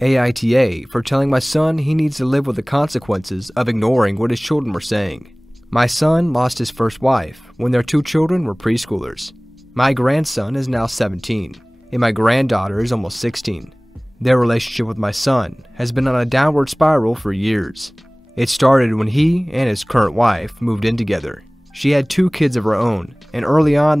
AITA for telling my son he needs to live with the consequences of ignoring what his children were saying. My son lost his first wife when their two children were preschoolers. My grandson is now 17, and my granddaughter is almost 16. Their relationship with my son has been on a downward spiral for years. It started when he and his current wife moved in together. She had two kids of her own, and early on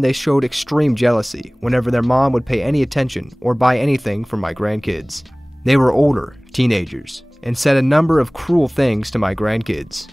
they showed extreme jealousy whenever their mom would pay any attention or buy anything for my grandkids. They were older, teenagers, and said a number of cruel things to my grandkids.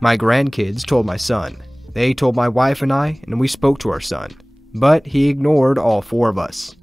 My grandkids told my son. They told my wife and I, and we spoke to our son. But he ignored all four of us.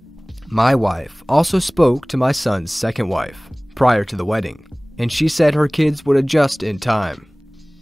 My wife also spoke to my son's second wife prior to the wedding, and she said her kids would adjust in time.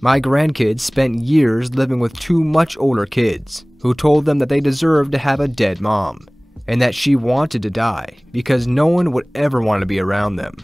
My grandkids spent years living with two much older kids who told them that they deserved to have a dead mom and that she wanted to die because no one would ever want to be around them.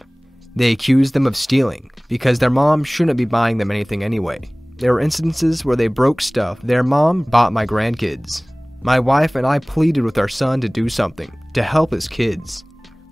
They accused them of stealing because their mom shouldn't be buying them anything anyway. There were instances where they broke stuff their mom bought my grandkids. My wife and I pleaded with our son to do something, to help his kids.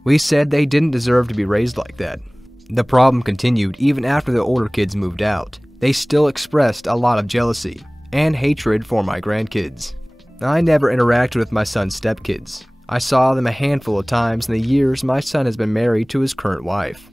We said they didn't deserve to be raised like that. The problem continued even after the older kids moved out. They still expressed a lot of jealousy and hatred for my grandkids. I never interacted with my son's stepkids. I saw them a handful of times in the years my son has been married to his current wife.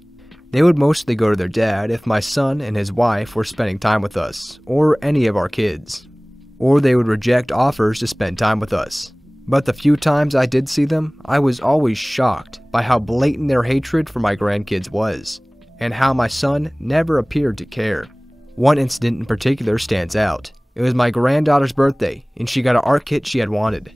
They would mostly go to their dad if my son and his wife were spending time with us, or any of our kids. Or they would reject offers to spend time with us. But the few times I did see them, I was always shocked by how blatant their hatred for my grandkids was, and how my son never appeared to care. One incident in particular stands out. It was my granddaughter's birthday, and she got an art kit she had wanted.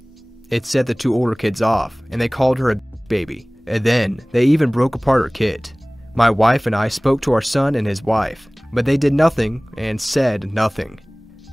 It set the two older kids off, and they called her a baby. And then, they even broke apart her kit. My wife and I spoke to our son and his wife, but they did nothing and said nothing.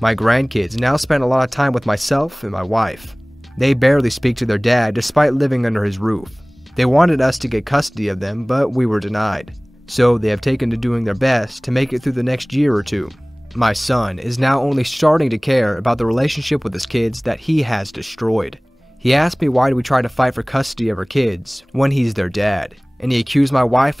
My grandkids now spend a lot of time with myself and my wife. They barely speak to their dad despite living under his roof. They wanted us to get custody of them, but we were denied. So they have taken to doing their best to make it through the next year or two. My son is now only starting to care about the relationship with his kids that he has destroyed. He asked me why do we try to fight for custody of our kids when he's their dad, and he accused my wife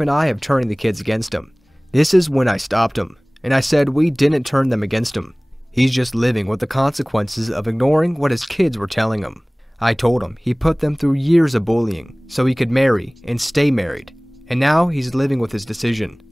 and I of turning the kids against him. This is when I stopped him, and I said we didn't turn them against him. He's just living with the consequences of ignoring what his kids were telling him. I told him he put them through years of bullying so he could marry and stay married, and now he's living with his decision.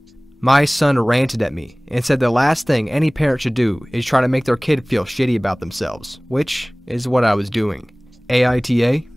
My son ranted at me and said the last thing any parent should do is try to make their kid feel shitty about themselves, which is what I was doing. AITA?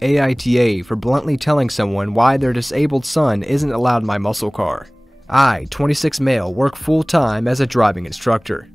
AITA for bluntly telling someone why their disabled son isn't allowed my muscle car. I, 26 male, work full time as a driving instructor.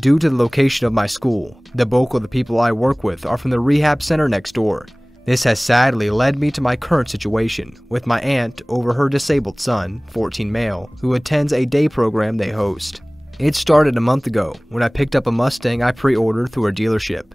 Due to the location of my school, the bulk of the people I work with are from the rehab center next door. This has sadly led me to my current situation, with my aunt over her disabled son, 14 male, who attends a day program they host. It started a month ago when I picked up a Mustang I pre ordered through a dealership.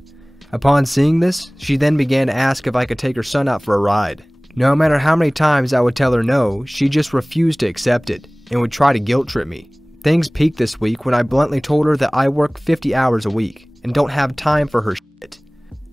Upon seeing this, she then began to ask if I could take her son out for a ride. No matter how many times I would tell her no, she just refused to accept it and would try to guilt trip me. Things peaked this week when I bluntly told her that I work 50 hours a week and don't have time for her shit.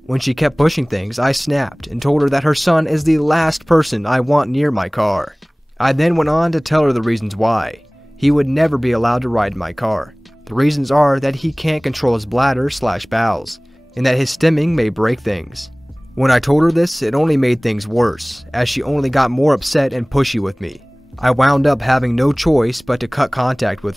When she kept pushing things, I snapped and told her that her son is the last person I want near my car. I then went on to tell her the reasons why. He would never be allowed to ride my car. The reasons are that he can't control his bladder slash bowels, and that his stimming may break things. When I told her this, it only made things worse, as she only got more upset and pushy with me. I wound up having no choice but to cut contact with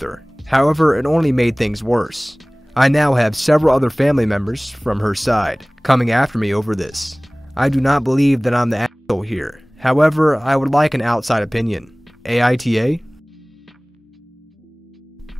her. However, it only made things worse. I now have several other family members from her side coming after me over this. I do not believe that I'm the asshole here. However, I would like an outside opinion. AITA?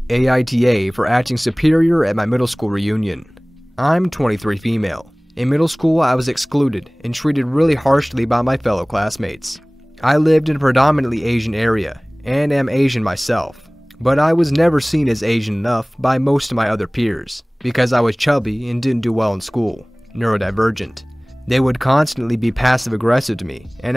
AITA for acting superior at my middle school reunion. I'm 23 female. In middle school, I was excluded and treated really harshly by my fellow classmates. I lived in a predominantly Asian area and am Asian myself, but I was never seen as Asian enough by most of my other peers because I was chubby and didn't do well in school, neurodivergent. They would constantly be passive aggressive to me and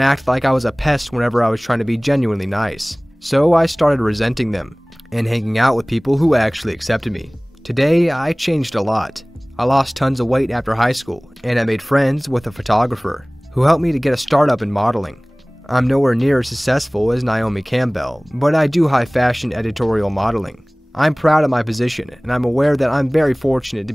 act like I was a pest whenever I was trying to be genuinely nice. So I started resenting them and hanging out with people who actually accepted me. Today, I changed a lot. I lost tons of weight after high school, and I made friends with a photographer who helped me to get a startup in modeling. I'm nowhere near as successful as Naomi Campbell, but I do high fashion editorial modeling. I'm proud of my position, and I'm aware that I'm very fortunate to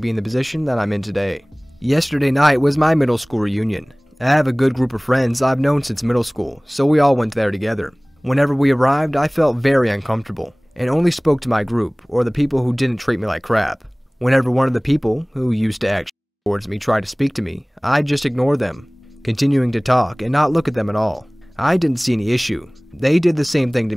be in the position that I'm in today. Yesterday night was my middle school reunion. I have a good group of friends I've known since middle school, so we all went there together. Whenever we arrived, I felt very uncomfortable, and only spoke to my group, or the people who didn't treat me like crap. Whenever one of the people, who used to act towards me, tried to speak to me, I'd just ignore them, continuing to talk and not look at them at all. I didn't see any issue. They did the same thing to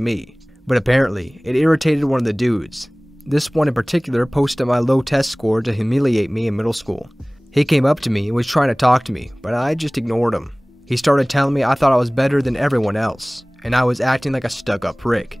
me, but apparently it irritated one of the dudes. This one in particular posted my low test score to humiliate me in middle school. He came up to me and was trying to talk to me, but I just ignored him. He started telling me I thought I was better than everyone else, and I was acting like a stuck up prick.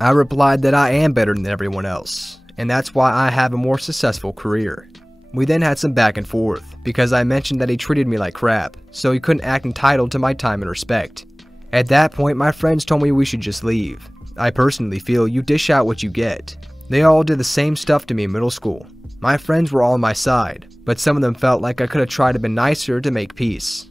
I replied that I am better than everyone else, and that's why I have a more successful career. We then had some back and forth, because I mentioned that he treated me like crap, so he couldn't act entitled to my time and respect. At that point, my friends told me we should just leave. I personally feel you dish out what you get. They all did the same stuff to me in middle school. My friends were all on my side, but some of them felt like I could have tried to be nicer to make peace.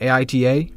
AITA?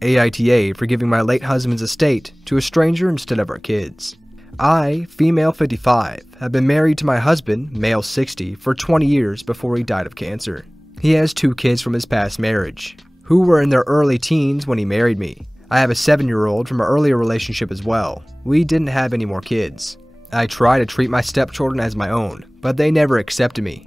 AITA for giving my late husband's estate to a stranger instead of our kids. I, female 55, have been married to my husband, male 60, for 20 years before he died of cancer. He has two kids from his past marriage, who were in their early teens when he married me. I have a 7 year old from an earlier relationship as well. We didn't have any more kids. I try to treat my stepchildren as my own, but they never accepted me.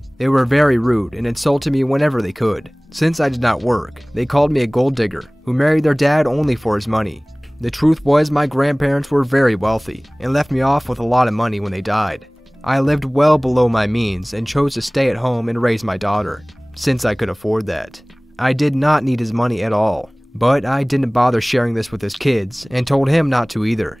They were very rude and insulted me whenever they could. Since I did not work, they called me a gold digger who married their dad only for his money. The truth was, my grandparents were very wealthy and left me off with a lot of money when they died. I lived well below my means and chose to stay at home and raise my daughter, since I could afford that. I did not need his money at all, but I didn't bother sharing this with his kids and told him not to either.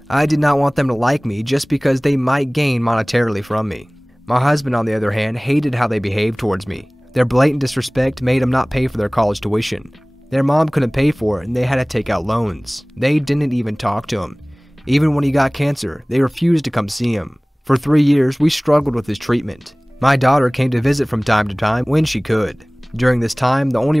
I did not want them to like me just because they might gain monetarily from me. My husband, on the other hand, hated how they behaved towards me. Their blatant disrespect made him not pay for their college tuition, their mom couldn't pay for it and they had to take out loans. They didn't even talk to him. Even when he got cancer, they refused to come see him. For three years, we struggled with his treatment. My daughter came to visit from time to time when she could. During this time, the only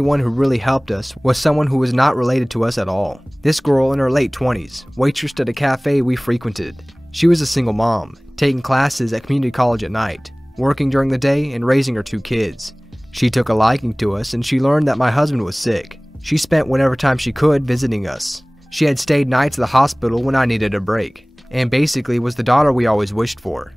one who really helped us was someone who was not related to us at all. This girl in her late 20s, waitressed at a cafe we frequented. She was a single mom, taking classes at community college at night, working during the day and raising her two kids. She took a liking to us and she learned that my husband was sick. She spent whatever time she could visiting us. She had stayed nights at the hospital when I needed a break, and basically was the daughter we always wished for.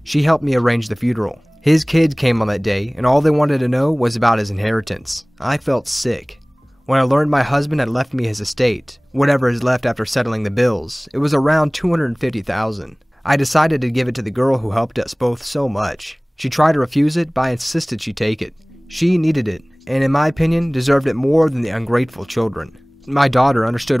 She helped me arrange the funeral. His kids came on that day, and all they wanted to know was about his inheritance. I felt sick. When I learned my husband had left me his estate, whatever is left after settling the bills, it was around 250,000. I decided to give it to the girl who helped us both so much. She tried to refuse it, but I insisted she take it. She needed it, and in my opinion, deserved it more than the ungrateful children. My daughter understood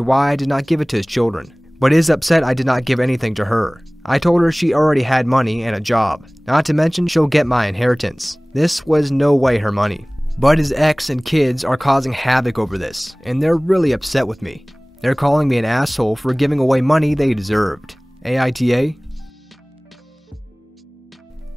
why I did not give it to his children, but is upset I did not give anything to her. I told her she already had money and a job, not to mention she'll get my inheritance. This was no way her money. But his ex and kids are causing havoc over this, and they're really upset with me. They're calling me an asshole for giving away money they deserved. AITA?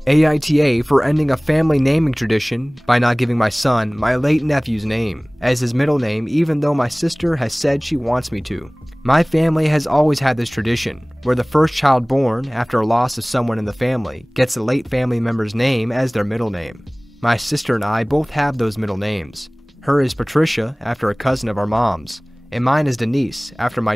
AITA for ending a family naming tradition by not giving my son my late nephew's name as his middle name even though my sister has said she wants me to. My family has always had this tradition, where the first child born after a loss of someone in the family gets the late family member's name as their middle name. My sister and I both have those middle names. Her is Patricia after a cousin of our mom's, and mine is Denise after my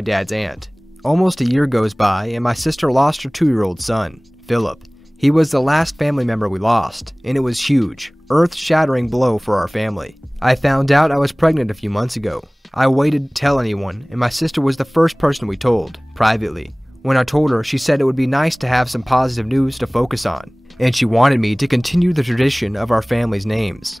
dad's aunt. Almost a year goes by and my sister lost her two-year-old son, Philip, he was the last family member we lost, and it was huge, earth-shattering blow for our family. I found out I was pregnant a few months ago. I waited to tell anyone, and my sister was the first person we told, privately. When I told her, she said it would be nice to have some positive news to focus on, and she wanted me to continue the tradition of our family's names,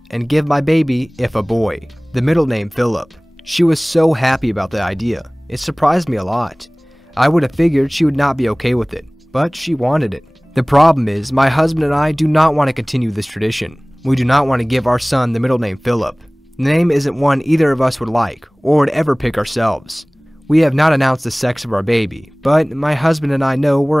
and give my baby, if a boy, the middle name Philip. She was so happy about the idea. It surprised me a lot. I would have figured she would not be okay with it, but she wanted it. The problem is, my husband and I do not want to continue this tradition. We do not want to give our son the middle name Philip. The name isn't one either of us would like, or would ever pick ourselves. We have not announced the sex of our baby, but my husband and I know we're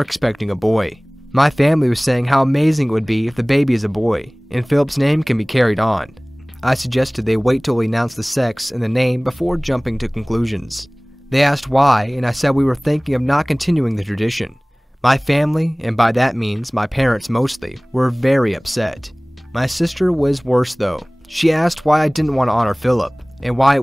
expecting a boy. My family was saying how amazing it would be if the baby is a boy, and Philip's name can be carried on. I suggested they wait till we announce the sex and the name before jumping to conclusions. They asked why, and I said we were thinking of not continuing the tradition. My family, and by that means my parents mostly, were very upset. My sister was worse though. She asked why I didn't want to honor Philip, and why it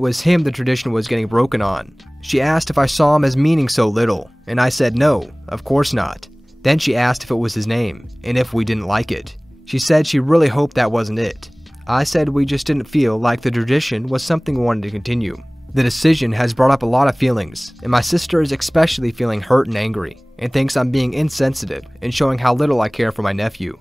was him the tradition was getting broken on. She asked if I saw him as meaning so little, and I said no, of course not. Then she asked if it was his name, and if we didn't like it. She said she really hoped that wasn't it. I said we just didn't feel like the tradition was something we wanted to continue. The decision has brought up a lot of feelings, and my sister is especially feeling hurt and angry, and thinks I'm being insensitive and showing how little I care for my nephew.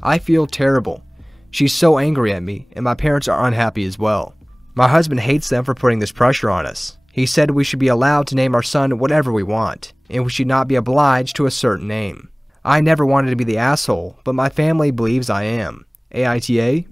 I feel terrible. She's so angry at me, and my parents are unhappy as well. My husband hates them for putting this pressure on us. He said we should be allowed to name our son whatever we want, and we should not be obliged to a certain name. I never wanted to be the asshole, but my family believes I am. AITA?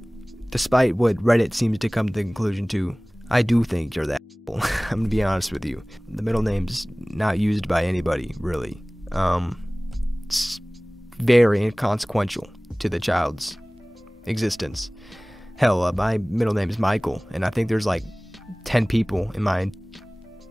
Despite what Reddit seems to come to the conclusion to, I do think you're that. I'm gonna be honest with you. The middle name's not used by anybody, really. Um, it's very inconsequential to the child's existence. Hell, uh, my middle name is Michael, and I think there's like 10 people in my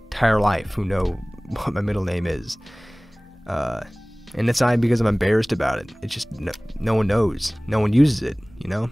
entire life who know what my middle name is. Uh, and it's not because I'm embarrassed about it. It's just no, no one knows. No one uses it, you know?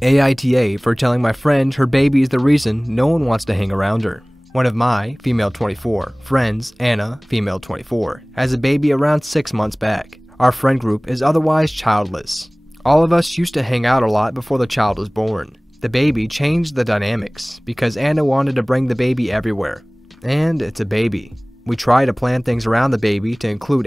AITA for telling my friend her baby is the reason no one wants to hang around her. One of my, female 24, friends, Anna, female 24, has a baby around 6 months back. Our friend group is otherwise childless. All of us used to hang out a lot before the child was born. The baby changed the dynamics because Anna wanted to bring the baby everywhere. And it's a baby. We tried to plan things around the baby to include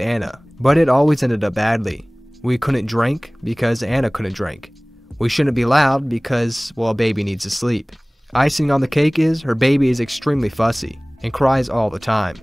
Anna, but it always ended up badly. We couldn't drink because Anna couldn't drink. We shouldn't be loud because, well, a baby needs to sleep. Icing on the cake is her baby is extremely fussy and cries all the time.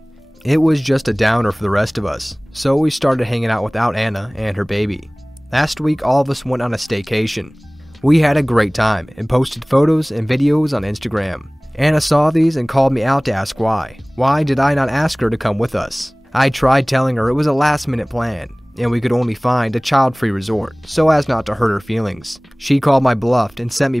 It was just a downer for the rest of us, so we started hanging out without Anna and her baby. Last week, all of us went on a staycation. We had a great time and posted photos and videos on Instagram. Anna saw these and called me out to ask why. Why did I not ask her to come with us? I tried telling her it was a last minute plan, and we could only find a child free resort, so as not to hurt her feelings. She called my bluff and sent me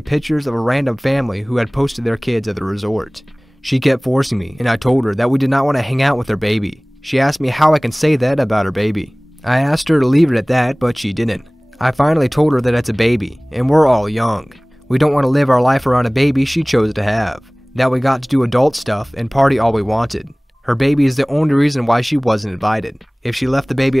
pictures of a random family who had posted their kids at the resort. She kept forcing me, and I told her that we did not want to hang out with her baby. She asked me how I can say that about her baby. I asked her to leave it at that, but she didn't. I finally told her that it's a baby, and we're all young. We don't want to live our life around a baby she chose to have. That we got to do adult stuff and party all we wanted. Her baby is the only reason why she wasn't invited. If she left the baby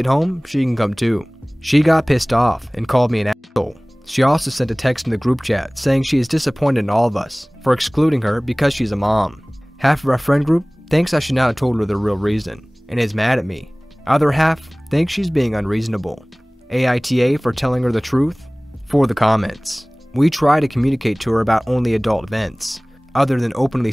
at home, she can come too. She got pissed off and called me an asshole. She also sent a text in the group chat saying she is disappointed in all of us for excluding her because she's a mom. Half of our friend group thinks I should not have told her the real reason and is mad at me. Other half thinks she's being unreasonable. AITA for telling her the truth? For the comments. We try to communicate to her about only adult events, other than openly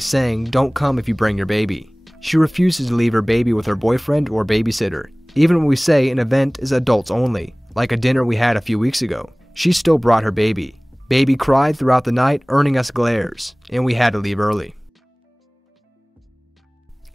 saying don't come if you bring your baby. She refuses to leave her baby with her boyfriend or babysitter, even when we say an event is adults only, like a dinner we had a few weeks ago. She still brought her baby. Baby cried throughout the night, earning us glares, and we had to leave early.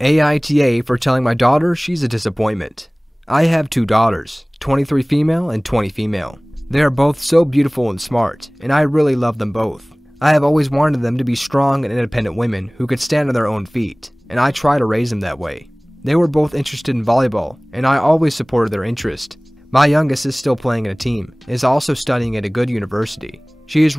AITA for telling my daughter she's a disappointment. I have two daughters, 23 female and 20 female. They are both so beautiful and smart, and I really love them both. I have always wanted them to be strong and independent women who could stand on their own feet and I try to raise them that way. They were both interested in volleyball, and I always supported their interest. My youngest is still playing in a team, is also studying at a good university. She is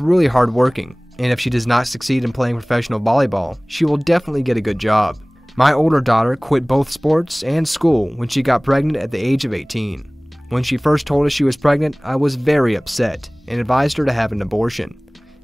really hardworking, and if she does not succeed in playing professional volleyball, she will definitely get a good job. My older daughter quit both sports and school when she got pregnant at the age of 18. When she first told us she was pregnant, I was very upset and advised her to have an abortion,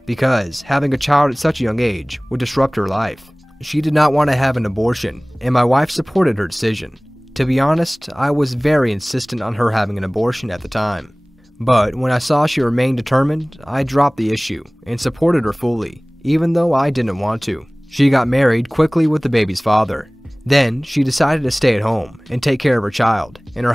because having a child at such a young age would disrupt her life. She did not want to have an abortion, and my wife supported her decision. To be honest, I was very insistent on her having an abortion at the time. But when I saw she remained determined, I dropped the issue and supported her fully, even though I didn't want to. She got married quickly with the baby's father. Then, she decided to stay at home and take care of her child, and her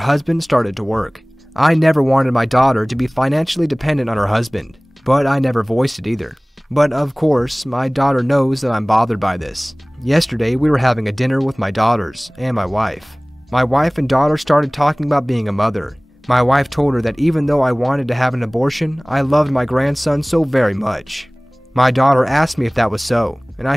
husband started to work. I never wanted my daughter to be financially dependent on her husband, but I never voiced it either. But of course, my daughter knows that I'm bothered by this. Yesterday, we were having a dinner with my daughters and my wife. My wife and daughter started talking about being a mother. My wife told her that even though I wanted to have an abortion, I loved my grandson so very much. My daughter asked me if that was so, and I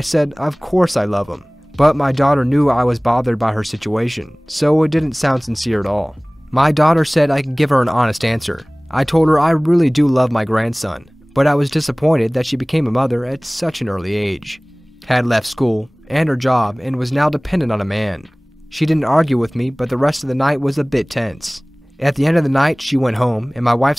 said, Of course I love him. But my daughter knew I was bothered by her situation, so it didn't sound sincere at all. My daughter said I could give her an honest answer. I told her I really do love my grandson, but I was disappointed that she became a mother at such an early age. Had left school and her job and was now dependent on a man. She didn't argue with me, but the rest of the night was a bit tense. At the end of the night, she went home, and my wife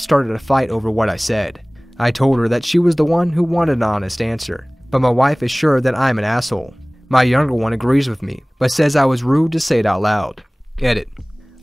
started a fight over what I said. I told her that she was the one who wanted an honest answer, but my wife is sure that I'm an asshole. My younger one agrees with me, but says I was rude to say it out loud. Edit.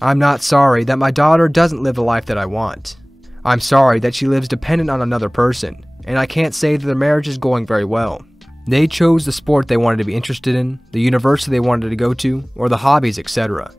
I'm not sorry that my daughter doesn't live the life that I want. I'm sorry that she lives dependent on another person, and I can't say that their marriage is going very well. They chose the sport they wanted to be interested in, the university they wanted to go to, or the hobbies, etc.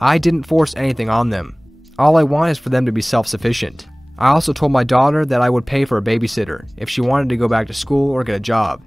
I didn't force anything on them. All I want is for them to be self sufficient. I also told my daughter that I would pay for a babysitter if she wanted to go back to school or get a job.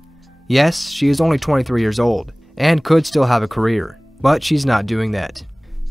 Yes, she is only 23 years old and could still have a career, but she's not doing that.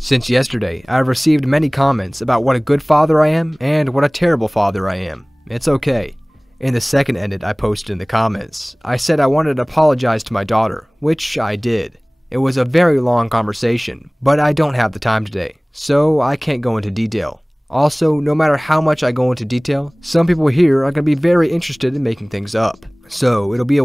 Since yesterday, I have received many comments about what a good father I am and what a terrible father I am. It's okay. In the second edit I posted in the comments, I said I wanted to apologize to my daughter, which I did. It was a very long conversation, but I don't have the time today, so I can't go into detail. Also, no matter how much I go into detail, some people here are going to be very interested in making things up, so it'll be a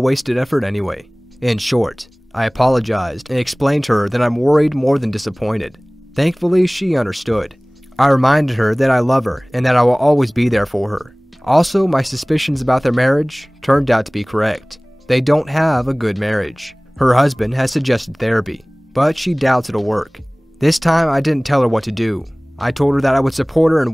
wasted effort anyway. In short, I apologized and explained to her that I'm worried more than disappointed. Thankfully, she understood. I reminded her that I love her and that I will always be there for her. Also, my suspicions about their marriage turned out to be correct. They don't have a good marriage. Her husband has suggested therapy, but she doubts it'll work. This time, I didn't tell her what to do. I told her that I would support her in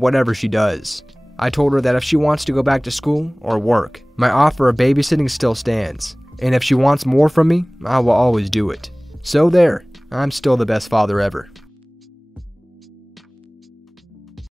whatever she does. I told her that if she wants to go back to school or work, my offer of babysitting still stands, and if she wants more from me, I will always do it. So there, I'm still the best father ever.